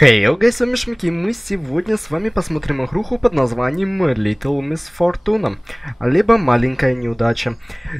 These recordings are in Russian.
Хей, hey, okay, с вами Шмики, мы сегодня с вами посмотрим игруху под названием Little Miss Fortuna, либо Маленькая неудача.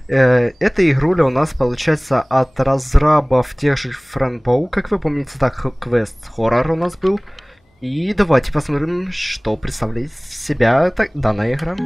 Э, эта игруля у нас получается от разрабов тех же Фрэнбоу, как вы помните, так квест хоррор у нас был. И давайте посмотрим, что представляет себя так, данная игра.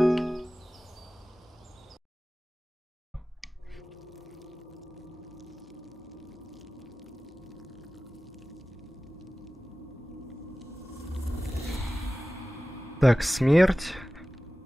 Так, смерть.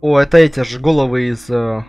О, это эти же головы из э,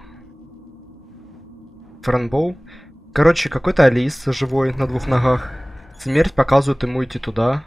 Френбоу. Короче, какой-то Алис живой на двух ногах. Смерть показывает ему идти туда.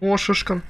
О, шишка.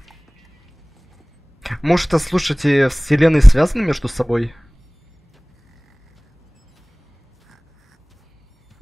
Может, это, слушайте, вселенные связаны между собой?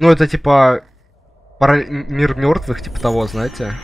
Ну, это типа пара... мир мертвых, типа того, знаете.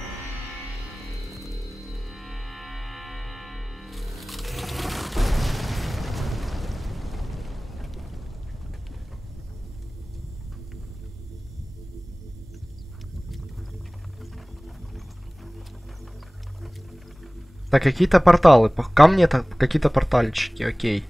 Так, какие-то порталы. Камни это какие-то портальчики, окей.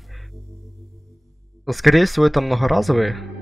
Скорее всего, это многоразовые.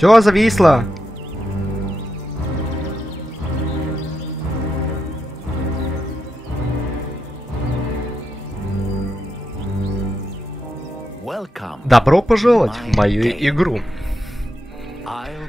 Все зависло. Добро пожаловать в мою игру.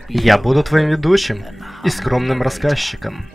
Я буду твоим ведущим и скромным рассказчиком.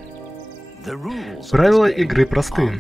Правила игры просты.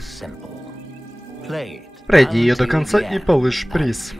Пройди ее до конца и получишь приз.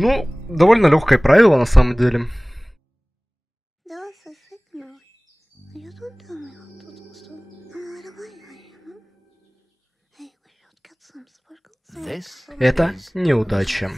Ну, довольно легкое правило на самом деле. Это неудача.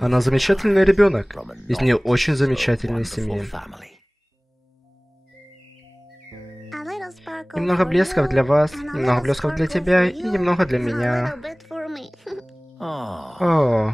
Она замечательный ребенок из не очень замечательной семьи. Немного блесков для вас, немного блесков для тебя и немного для меня. О,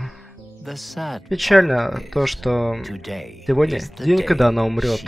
печально то, что сегодня день, когда она умрет.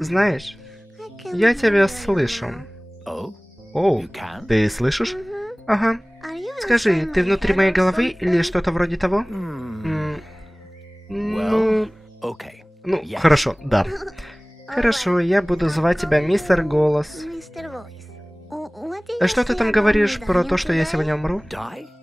Знаешь, я тебя слышу. О, ты слышишь? Ага. Скажи, ты внутри моей головы или что-то вроде того? Ну... Ну, хорошо, да. Хорошо, я буду звать тебя мистер Голос. А что ты там говоришь про то, что я сегодня умру?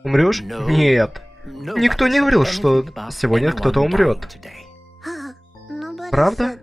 Умрешь? Нет. Никто не говорил, что сегодня кто-то умрет. Правда?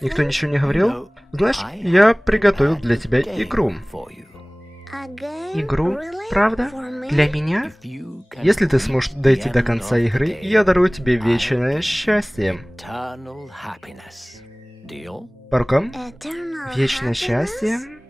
Никто ничего не говорил? Знаешь, я приготовил для тебя игру. Игру? Правда? Для меня? Если ты сможешь дойти до конца игры, я дарую тебе вечное счастье. По рукам? Вечное счастье?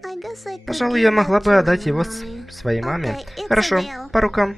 Пожалуй, я могла бы отдать его своей маме. Хорошо, по рукам.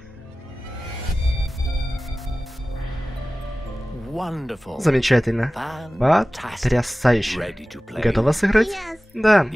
Замечательно. Потрясающе. Готова сыграть? Да.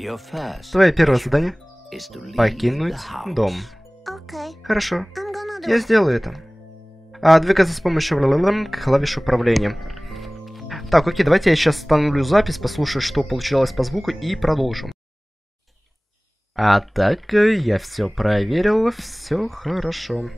Твое первое задание? Покинуть дом. Хорошо. Я сделаю это. А, двигаться с помощью клавиш управления. Так, окей, давайте я сейчас остановлю запись, послушаю, что получилось по звуку и продолжим. А так, я все проверил, все хорошо.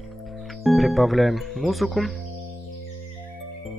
Прибавляем музыку.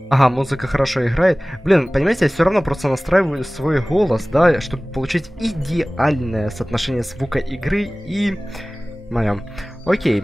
Ага, музыка хорошо играет. Блин, понимаете, я все равно просто настраиваю свой голос, да, чтобы получить идеальное соотношение звука игры и моем. Окей.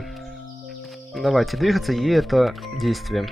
Давайте двигаться, и это действие.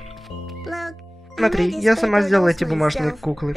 Смотри, я сама сделала эти бумажные куклы.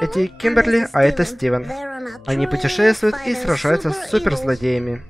Эти Кимберли, а это Стивен. Они путешествуют и сражаются с суперзлодеями.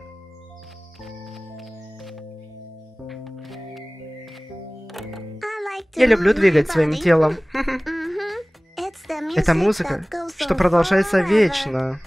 Я люблю двигать своим телом. Это музыка, что продолжается вечно.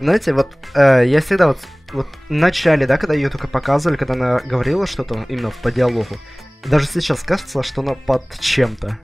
Знаете, вот э, я всегда вот, вот в начале, да, когда ее только показывали, когда она говорила что-то именно по диалогу, даже сейчас кажется, что она под чем-то.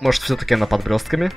Может, все-таки она под блестками?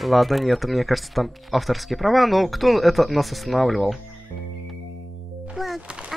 Ладно, нет, мне кажется, там авторские права, но кто это нас останавливал?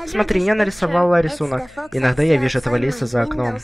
Смотри, я нарисовала рисунок. Иногда я вижу этого лиса за окном.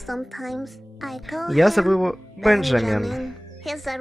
Я зову его Бенджамин.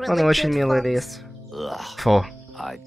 Он очень милый лис. Фу,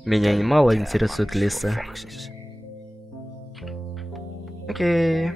меня немало интересуют лисы. Окей.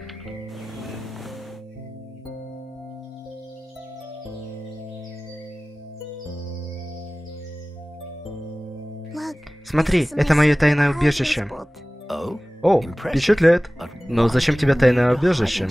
Смотри, это мое тайное убежище. О, впечатляет. Но зачем тебе тайное убежище?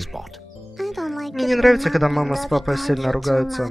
Мне не нравится, когда мама с папой сильно ругаются.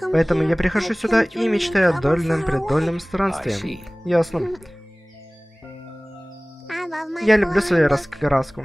Поэтому я прихожу сюда и мечтаю о дольном предольном странстве. Ясно. Я люблю свою раскраску.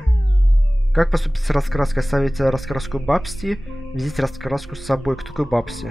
Как поступить с раскраской? Ставить раскраску Бабсти, взять раскраску с собой. Кто такой Бабси?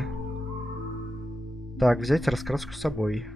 Так, взять раскраску с собой.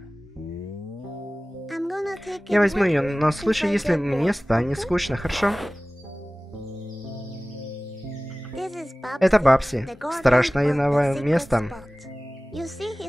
Я возьму ее на случай, если мне станет скучно, хорошо? Это Бабси. Страшное новое место.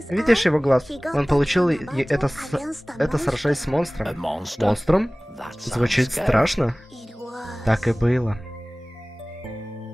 Видишь его глаз? Он получил это, с... это сражаясь с монстром. Монстром? Звучит страшно. Так и было.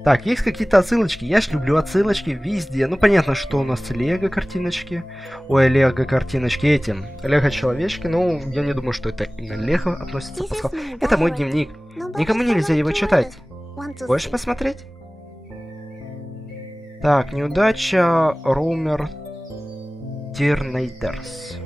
Так, есть какие-то отсылочки. Я ж люблю отсылочки везде. Ну, понятно, что у нас лего картиночки. Ой, лего картиночки эти. Лего человечки. Ну, я не думаю, что это именно лего относится. Поскольку... Это мой дневник. Никому нельзя его читать. Хочешь посмотреть? Так, неудача. Румер. Дирнейдерс.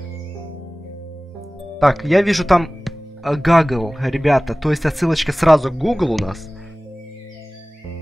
Так, я вижу там Гагл, ребята. То есть отсылочка сразу к Google у нас.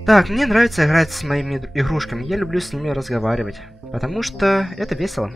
Так, мне нравится играть с моими игрушками. Я люблю с ними разговаривать. Потому что это весело.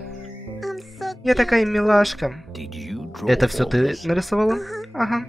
Я такая милашка. Это все ты нарисовала? Ага.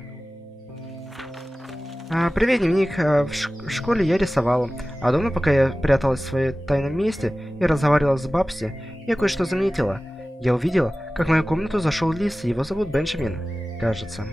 А, привет, дневник. А, в, школе я рисовала. А дома, пока я пряталась в своем тайном месте и разговаривала с Бабси, я кое-что заметила. Я увидела, как в мою комнату зашел лис, его зовут Бенджамин, кажется.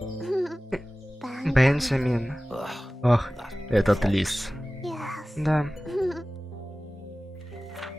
Бенджамин. Ах, этот лис. Да.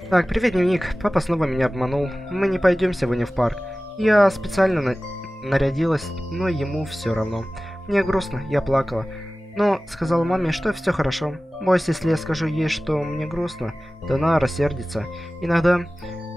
Так, привет, дневник. Папа снова меня обманул. Мы не пойдем сегодня в парк. Я специально на... нарядилась, но ему все равно. Мне грустно, я плакала. Но сказала маме, что все хорошо. Боюсь, если я скажу ей, что мне грустно, то она рассердится. Иногда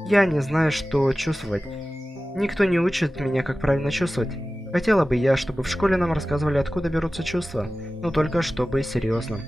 я не знаю, что чувствовать. Никто не учит меня, как правильно чувствовать. Хотела бы я, чтобы в школе нам рассказывали, откуда берутся чувства, но только чтобы серьезно.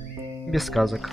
Без сказок.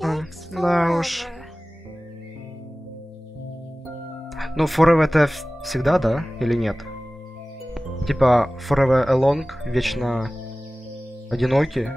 А, да уж. Ну, forever это всегда, да? Или нет? Типа, forever alone, вечно одинокий.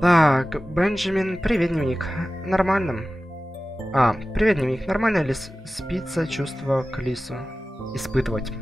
Так, Бенджамин, привет, дневник. Нормально. А, привет, дневник. Нормально ли спится чувство к Лису? Испытывать.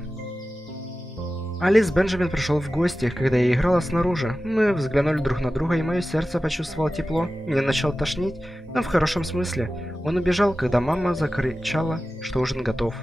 Алис Бенджамин пришел в гости, когда я играла снаружи. Мы взглянули друг на друга, и мое сердце почувствовало тепло. Меня начало тошнить, но в хорошем смысле. Он убежал, когда мама закричала, что ужин готов.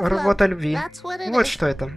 Работа любви. Вот что это.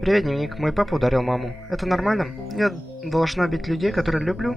Привет, дневник. Мой папа ударил маму. Это нормально? Я должна бить людей, которые люблю?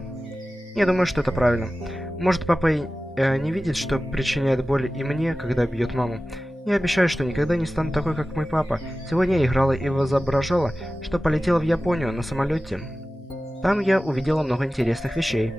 Я думаю, что это правильно. Может, папа и, э, не видит, что причиняет боль и мне, когда бьет маму. Я обещаю, что никогда не стану такой, как мой папа. Сегодня я играла и изображала, что полетела в Японию на самолете. Там я увидела много интересных вещей.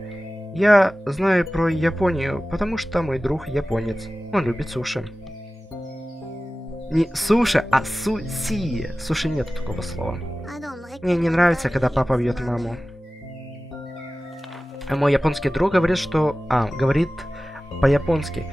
Я знаю про Японию, потому что мой друг японец. Он любит суши. Не суши, а суси. Суши нет такого слова. Мне не нравится, когда папа бьет маму. Мой японский друг говорит, что... А, говорит по-японски.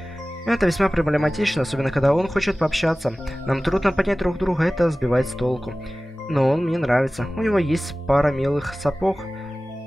Это весьма проблематично, особенно когда он хочет пообщаться. Нам трудно понять друг друга, это сбивает с толку. Но он мне нравится. У него есть пара милых сапог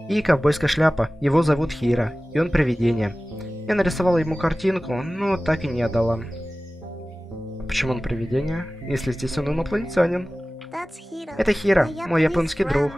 и ковбойская шляпа. Его зовут Хира, и он привидение. Я нарисовала ему картинку, но так и не отдала. Почему он привидение, если здесь он инопланетянин? Это Хира, мой японский друг.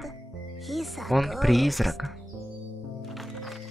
Он призрак.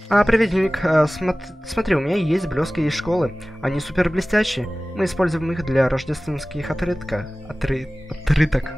А, привет, Ник. А, смотри, у меня есть блески из школы. Они супер блестящие. Мы используем их для рождественских открытка. Отры... Открыток.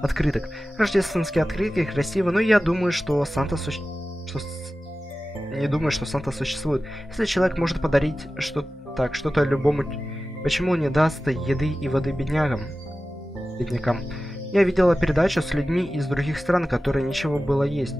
Открыток. Рождественские открытки красивы, но я думаю, что Санта суще... что... Не думаю, что Санта существует. Если человек может подарить что так, что-то любому... Почему не даст еды и воды беднягам? Беднякам. Я видела передачу с людьми из других стран, которые ничего было есть.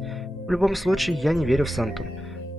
В любом случае, я не верю в Санту.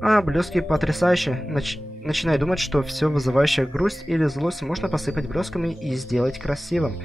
А, блески потрясающе. Нач... Начинаю думать, что все вызывающее грусть или злость можно посыпать блесками и сделать красивым.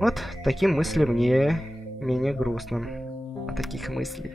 Вот таким мысли мне менее грустно. От таких мыслей.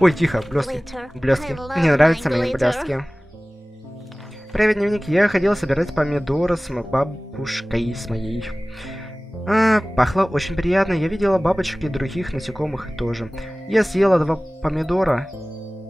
Ой, тихо, блески. Блески. Мне нравятся мои блески. Привет, дневник. Я ходил собирать помидоры с бабушкой с моей. А, пахло очень приятно. Я видела бабочек и других насекомых тоже. Я съела два помидора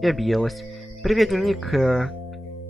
и объелась. Привет, дневник. Э,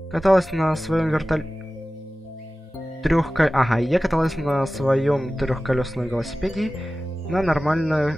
каталась на своем вертолете... Трехкол... Ага, я каталась на своем трехколесном велосипеде на нормальную...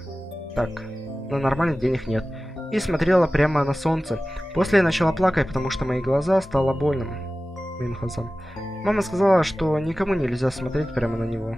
Так, на нормальных денег нет. И смотрела прямо на солнце. После я начала плакать, потому что мои глаза стало больным. Моим глазам. Мама сказала, что никому нельзя смотреть прямо на него.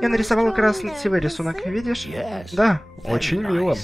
Я нарисовала красивый рисунок, видишь? Да, очень мило.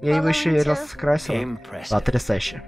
Я его еще и раскрасила. Потрясающе.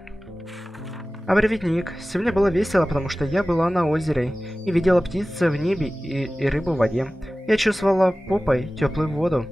А привет, Ник. Сегодня было весело, потому что я была на озере и видела птицы в небе и, и рыбу в воде. Я чувствовала попой теплую воду.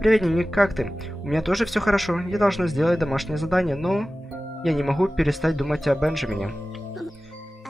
Привет, Ник, как ты? У меня тоже все хорошо. Я должна сделать домашнее задание, но я не могу перестать думать о Бенджамине.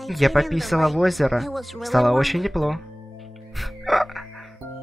Я пописала в озеро. Стало очень тепло.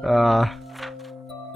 А,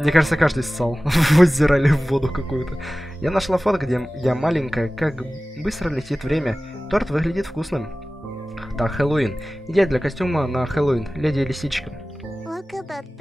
мне кажется, каждый ссал в озеро или в воду какую-то. Я нашла фото, где я маленькая, как быстро летит время. Торт выглядит вкусным. Так, Хэллоуин. Идея для костюма на Хэллоуин. Леди Лисичка.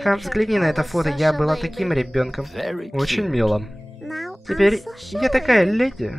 Ха, взгляни на это фото, я была таким ребенком. Очень мило. Теперь я такая леди.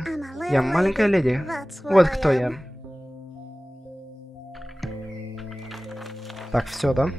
Я маленькая леди. Вот кто я. Так, все, да?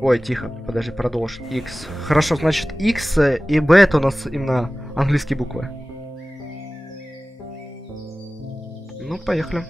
Ой, тихо, подожди, продолжь. X. Хорошо, значит, X и B это у нас именно английские буквы. Ну, поехали.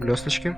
Блесточки.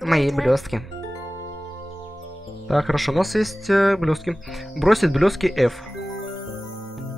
Мои блестки. Так, хорошо, у нас есть э, блестки. Бросит блестки F.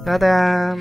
Та-да!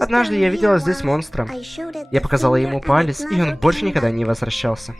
Однажды я видела здесь монстра. Я показала ему палец, и он больше никогда не возвращался.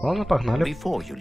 Ладно, погнали.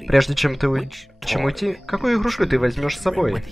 Прежде чем ты уй... чем уйти, какую игрушку ты возьмешь с собой?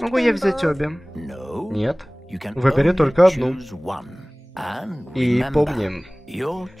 Могу я взять обе? Нет. Выбери только одну. И помни,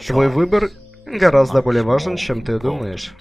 твой выбор гораздо более важен, чем ты думаешь.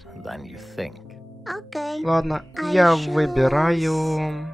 Ладно, я выбираю...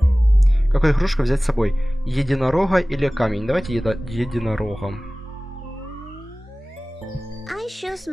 Какую игрушку взять с собой? Единорога или камень? Давайте еда... единорога.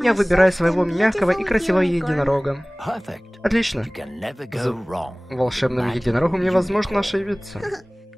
Я выбираю своего мягкого и красивого единорога. Отлично. За волшебным единорогом невозможно ошибиться.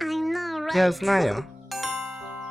Я знаю.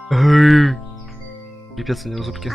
Пипец у него зубки.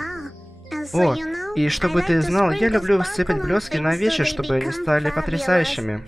О, и чтобы ты знал, я люблю всыпать блески на вещи, чтобы они стали потрясающими.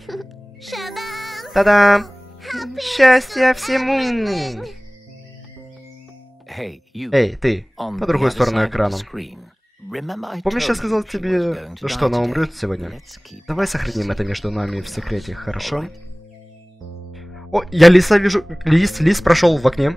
Та-дам! Счастья всему! Эй, ты, по другой сторону экрана. Помнишь, я сказал тебе, что она умрет сегодня? Давай сохраним это между нами в секрете, хорошо? О, я лиса вижу. Лис, лис прошел в окне.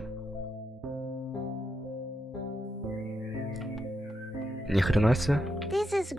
Ни хрена себе.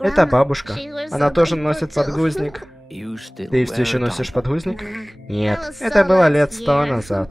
Это бабушка. Она тоже носит подгузник. Ты все еще носишь подгузник? Нет, это было лет сто назад.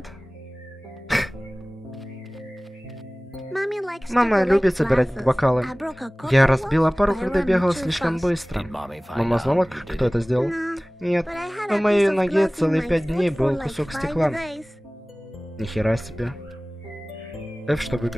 Мама любит собирать бокалы. Я разбила пару, когда бегала слишком быстро. Мама знала, кто это сделал? Нет, на моей ноге целые пять дней был кусок стекла. Нихера себе. F, чтобы...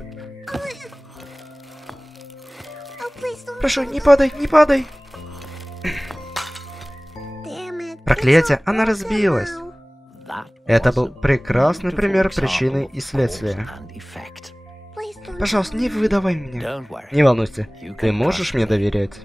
Прошу, не падай, не падай! Проклятие, она разбилась. Это был прекрасный пример причины и следствия. Пожалуйста, не выдавай меня. Не волнуйся, ты можешь мне доверять?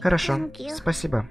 Хорошо, спасибо.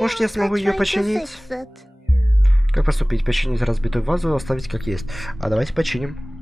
Может, я смогу ее починить? Как поступить? Починить разбитую вазу оставить как есть. А давайте починим.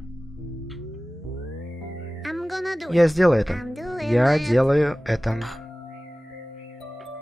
Я сделаю это. Я делаю это.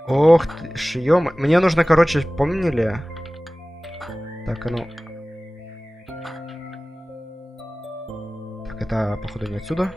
Ох ты, шьем. Мне нужно, короче, помнили? Так, а ну... Так, это, походу, не отсюда.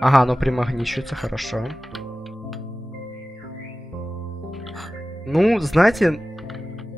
Ага, оно примагничивается, хорошо. Ну, знаете,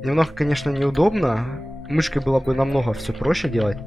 немного, конечно, неудобно. Мышкой было бы намного все проще делать.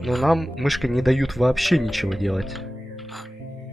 Но нам мышкой не дают вообще ничего делать.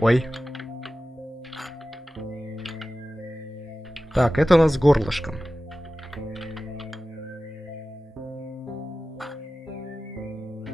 Ой. Так, это у нас горлышком.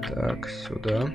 Так, сюда.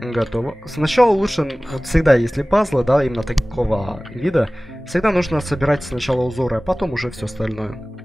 Готово. Сначала лучше, вот всегда, если пазлы, да, именно такого вида, всегда нужно собирать сначала узоры, а потом уже все остальное.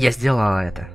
Я сделала это.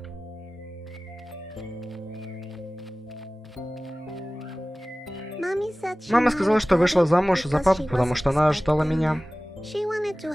Мама сказала, что вышла замуж за папу, потому что она ждала меня.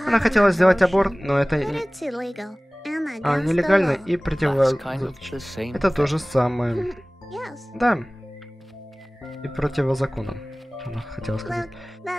Она хотела сделать аборт, но это а, нелегально и противо... Это то же самое. Да. И противозаконно. Она хотела сказать.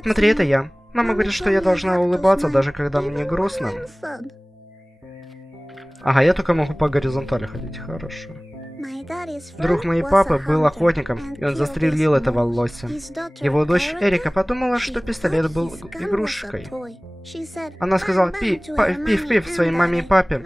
Смотри, это я. Мама говорит, что я должна улыбаться, даже когда мне грустно. Ага, я только могу по горизонтали ходить. Хорошо. Друг моей папы был охотником, и он застрелил этого лося. Его дочь Эрика подумала, что пистолет был игрушкой. Она сказала «пи, пив, пив» своей маме и папе.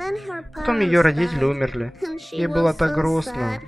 Потом ее родители умерли. Ей было так грустно.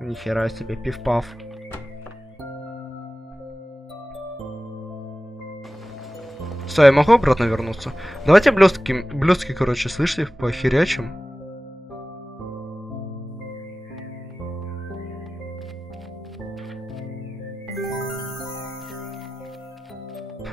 Нихера себе, пив-пав. Все, я могу обратно вернуться? Давайте блестки, блестки, короче, слышите, по херячим.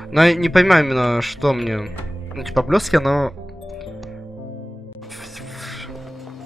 Но я не понимаю именно, что мне... Ну, типа, блестки, но...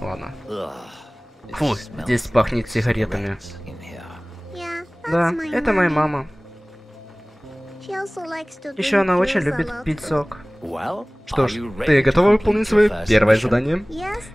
Ладно. Фу, здесь пахнет сигаретами. Да, это моя мама. Еще она очень любит пить сок. Что ж, ты готова выполнить свое первое задание?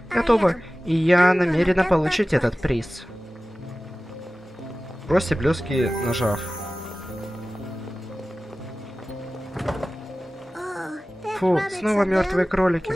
Готова. И я намерена получить этот приз. Бросьте блестки, нажав. Фу, снова мертвые кролики.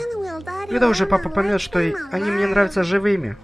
Когда уже папа поймет, что они мне нравятся живыми?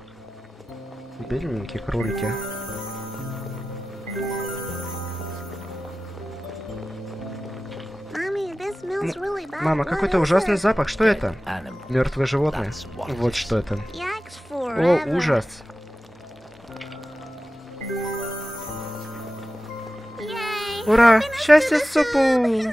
Бедненькие кролики. Мама, какой-то ужасный запах. Что это? Мертвые животные. Вот что это. О, ужас. Ура! Счастье супу!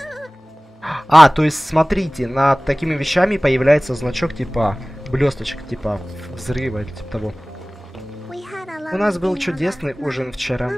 А, то есть, смотрите, над такими вещами появляется значок типа блесточек, типа взрыва или типа того. У нас был чудесный ужин вчера.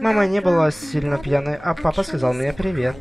Мама не была сильно пьяной, а папа сказал мне привет.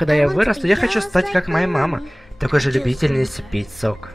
Когда я вырасту, я хочу стать как моя мама, такой же любительницей пить сок.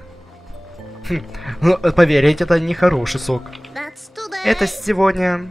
Хм, ну, поверить, это не хороший сок. Это сегодня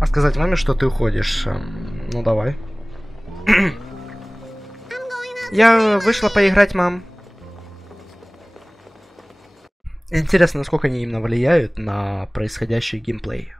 А сказать маме, что ты уходишь? Эм, ну давай. Я вышла поиграть, мам. Интересно, насколько они именно влияют на происходящий геймплей.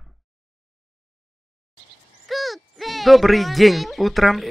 Добрый день, утром.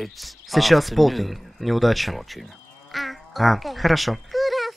Сейчас полдень. Неудача. А, хорошо.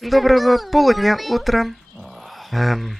Доброго полудня, утра. Эм,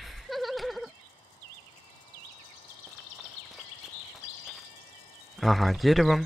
Ага, дерево.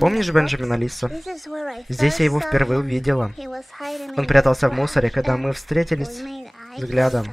Помнишь Бенджамина Лису? Здесь я его впервые увидела. Он прятался в мусоре, когда мы встретились взглядом.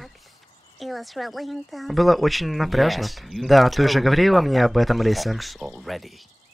Было очень напряжно. Да, ты уже говорила мне об этом, Лиса.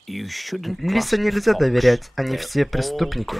Лиса нельзя доверять, они все преступники.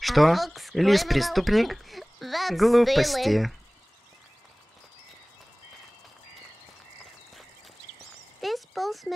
Что? Лис преступник? Глупости.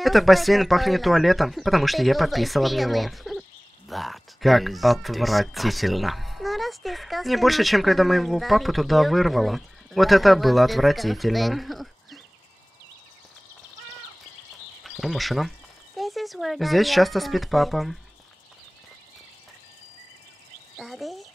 Этот бассейн пахнет туалетом, потому что я пописала в него. Как отвратительно. Не больше, чем когда моего папу туда вырвало. Вот это было отвратительно. О, машина. Здесь часто спит папа.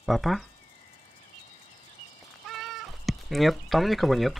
Папа? Нет, там никого нет.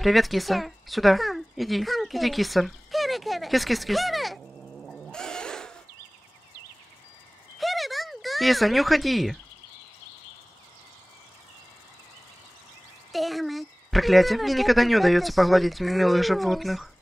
Привет, киса. Сюда. Иди. Иди, киса. Кис-кис-кис. Киса, не уходи. Проклятие, мне никогда не удается погладить милых животных.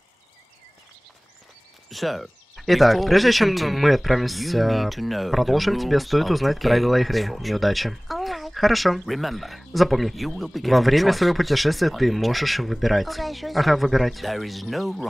Итак, прежде чем мы отправимся, продолжим, тебе стоит узнать правила игры. Неудачи. Хорошо. Запомни, во время своего путешествия ты можешь выбирать. Ага, выбирать.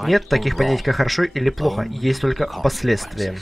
Нет таких понятий, как хорошо или плохо, есть только последствия.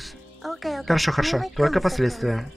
Хорошо, хорошо, только последствия.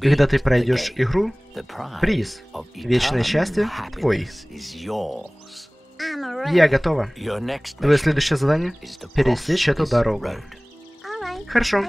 Когда ты пройдешь игру, приз, вечное счастье твой. Я готова. Твое следующее задание — пересечь эту дорогу. Хорошо.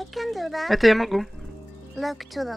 Это я могу.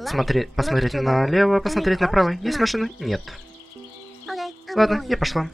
Смотри, посмотреть налево, посмотреть направо. Есть машины? Нет. Ладно, я пошла.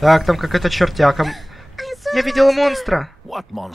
Так, там какая-то чертяка. Я видела монстра.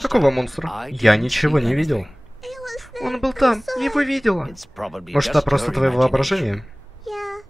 Какого монстра? Я ничего не видел. Он был там, я его видела. Может, это просто твое воображение?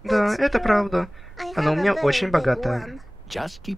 Да, это правда. Она у меня очень богатая.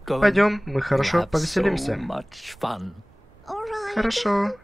Пойдем, мы хорошо повеселимся. Хорошо.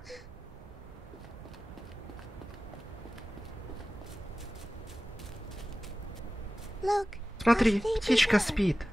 Смотри, птичка спит.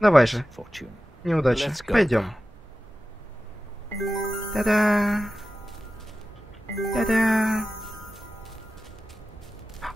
Давай же. Неудача. Пойдем. Та-да. Та-да.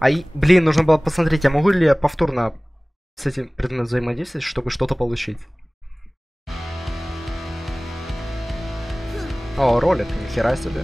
Ай, блин, нужно было посмотреть, а могу ли я повторно с этим предметом взаимодействовать, чтобы что-то получить? О, ролик, нихера себе.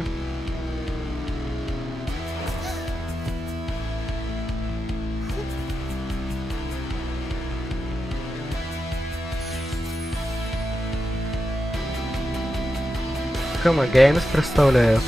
Хама Games представляет.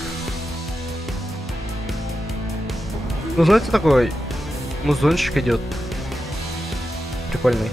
Ну, знаете, такой музончик идет. Прикольный.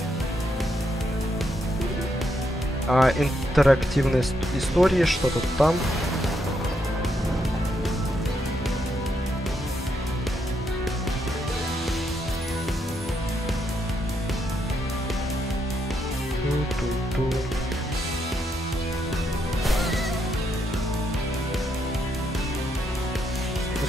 А, интерактивные истории, что-то там.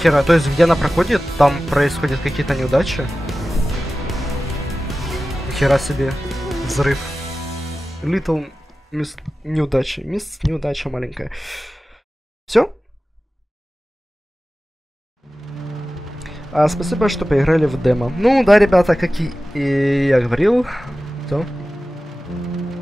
Хера, то есть где она проходит, там происходят какие-то неудачи? Хера себе. Взрыв. Little Miss неудача. Мисс неудача маленькая. Все? А, спасибо, что поиграли в демо. Ну да, ребята, как и, и я говорил. Все.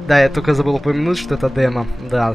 Да, я только забыл упомянуть, что это демо. Да.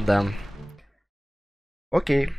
Да. Окей.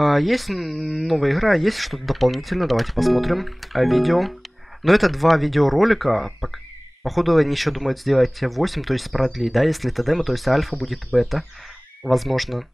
А, есть новая игра, есть что-то дополнительное, давайте посмотрим. А, видео. Но это два видеоролика. Походу они еще думают сделать 8, то есть продлить, да, если это демо, то есть альфа будет бета. Возможно.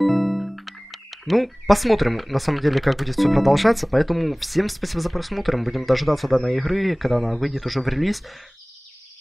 Ну, посмотрим, на самом деле, как будет все продолжаться. Поэтому всем спасибо за просмотр. Будем дожидаться данной игры, когда она выйдет уже в релиз.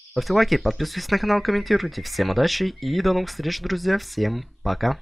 Ставьте лайки, подписывайтесь на канал, комментируйте. Всем удачи и до новых встреч, друзья. Всем пока.